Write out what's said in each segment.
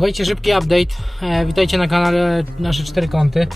Słuchajcie, szybki update. E, witajcie na kanale Nasze Cztery Kąty.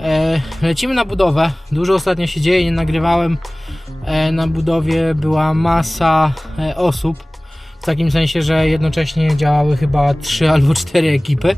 E, lecimy na budowę. Dużo ostatnio się dzieje, nie nagrywałem. E, na budowie była masa e, osób. W takim sensie, że jednocześnie działały chyba trzy albo cztery ekipy.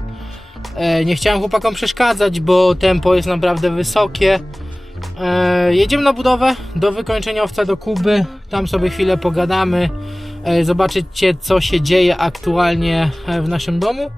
E, nie chciałem chłopakom przeszkadzać, bo tempo jest naprawdę wysokie. E, jedziemy na budowę do wykończeniowca do Kuby. Tam sobie chwilę pogadamy. E, zobaczycie, co się dzieje aktualnie e, w naszym domu.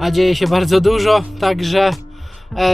A dzieje się bardzo dużo, także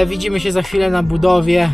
widzimy się za chwilę na budowie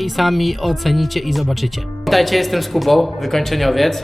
i sami ocenicie i zobaczycie. Witajcie, jestem z Kubą, wykończeniowiec.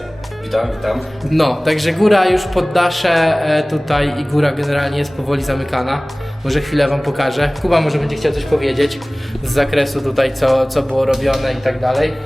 Witam, witam. No, także góra już poddasze e, tutaj i góra generalnie jest powoli zamykana. Może chwilę wam pokażę. Kuba może będzie chciał coś powiedzieć z zakresu tutaj, co, co było robione i tak dalej. Yy,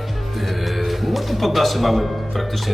no to poddasze mamy praktycznie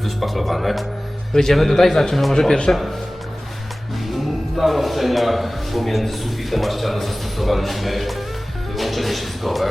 wyszpachlowane. Wyjdziemy tutaj, zobaczymy może pierwsze. Na łączeniach pomiędzy sufitem a ścianą zastosowaliśmy łączenie ślizgowe.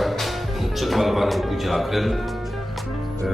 Przed malowaniem pójdzie akryl. Yy,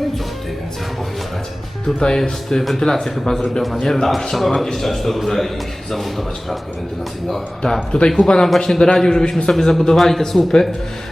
no i co tutaj więcej opowiadać? Tutaj jest y, wentylacja chyba zrobiona, nie? Tak, Wypuszczona. trzeba będzie ściąć tę rurę i zamontować klatkę wentylacyjną. Tak, tutaj Kuba nam właśnie doradził, żebyśmy sobie zabudowali te słupy.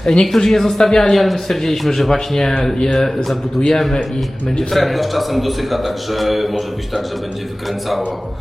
E, Niektórzy je zostawiali, ale my stwierdziliśmy, że właśnie je zabudujemy i będzie I drewno z czasem dosycha, także może być tak, że będzie wykręcało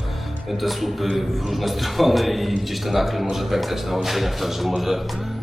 te słupy w różne strony i gdzieś ten akryl może pękać na łączeniach, także może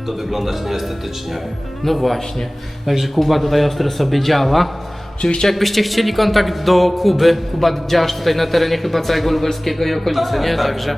to wyglądać nieestetycznie. No właśnie, także Kuba tutaj ostro sobie działa. Oczywiście jakbyście chcieli kontakt do Kuby, Kuba działasz tutaj na terenie chyba całego lubelskiego i okolicy, nie? tak. Także,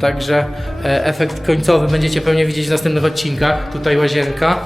także e, efekt końcowy będziecie pewnie widzieć w następnych odcinkach. Tutaj łazienka.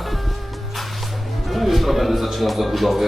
No jutro będę zaczynał zabudowy.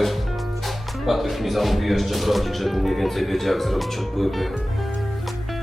Patryk mi zamówił jeszcze brodzik, żeby mniej więcej wiedział jak zrobić odpływy.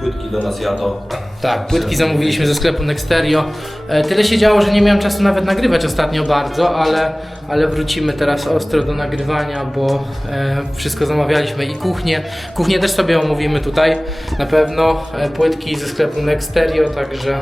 Płytki do nas jadą. Tak, płytki zamówiliśmy ze sklepu Nexterio. E, Tyle się działo, że nie miałem czasu nawet nagrywać ostatnio bardzo, ale, ale wrócimy teraz ostro do nagrywania, bo e, wszystko zamawialiśmy i kuchnię. Kuchnię też sobie omówimy tutaj na pewno. E, płytki ze sklepu Nexterio, także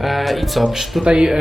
e, i co? Przy- Tutaj e,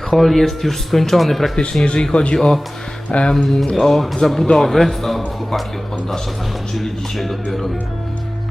hall jest już skończony praktycznie, jeżeli chodzi o, em, o zabudowy. Chłopaki od poddasza zakończyli dzisiaj dopiero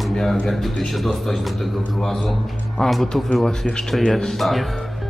nie miałem jak tutaj się dostać do tego wyłazu. A, bo tu wyłaz jeszcze jest. Tak, nie?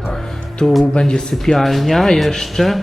tak. Tu będzie sypialnia jeszcze.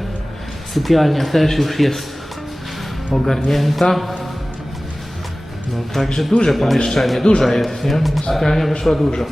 Sypialnia też już jest ogarnięta. No także duże pomieszczenie, duża jest, nie? Sypialnia wyszła dużo.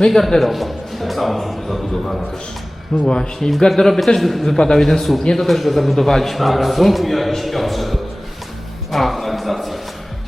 No i garderoba. Tak samo słupy zabudowane też. No właśnie. I w garderobie też wy- wypadał jeden słup, nie? To też go zabudowaliśmy od razu. Tu jakiś A, kanalizacji.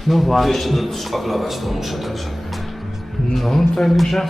No Tu właśnie. jeszcze doszpachlować to muszę także. No, także.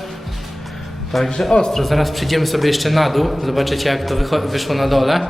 Także ostro. Zaraz przyjdziemy sobie jeszcze na dół. Zobaczycie, jak to wycho- wyszło na dole.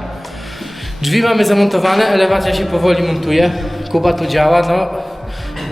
Drzwi mamy zamontowane, elewacja się powoli montuje. Kuba tu działa, no.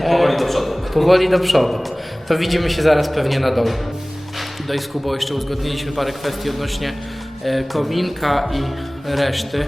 e, Powoli do przodu. powoli do przodu. To widzimy się zaraz pewnie na dole. Tutaj z Kubą jeszcze uzgodniliśmy parę kwestii odnośnie kominka i reszty.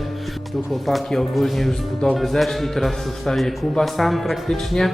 Tu chłopaki ogólnie już z budowy zeszli, teraz zostaje Kuba sam praktycznie.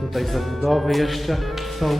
Tutaj zabudowy jeszcze są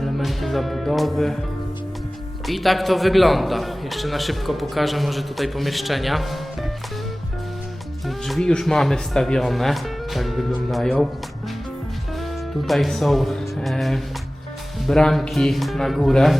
elementy zabudowy. I tak to wygląda. Jeszcze na szybko pokażę może tutaj pomieszczenia. Drzwi już mamy wstawione, tak wyglądają. Tutaj są e, bramki na górę,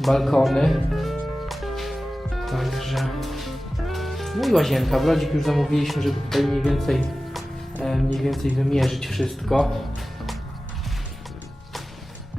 balkony. Także. No i łazienka. Brodzik już zamówiliśmy, żeby tutaj mniej więcej, e, mniej więcej wymierzyć wszystko.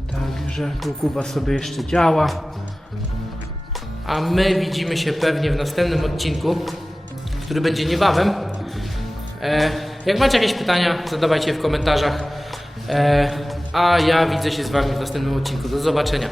Także tu Kuba sobie jeszcze działa. A my widzimy się pewnie w następnym odcinku, który będzie niebawem. E, jak macie jakieś pytania, zadawajcie w komentarzach. E, a ja widzę się z Wami w następnym odcinku. Do zobaczenia.